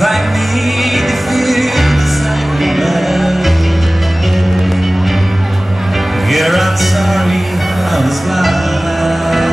invite me to feel the I'm sorry I was blind.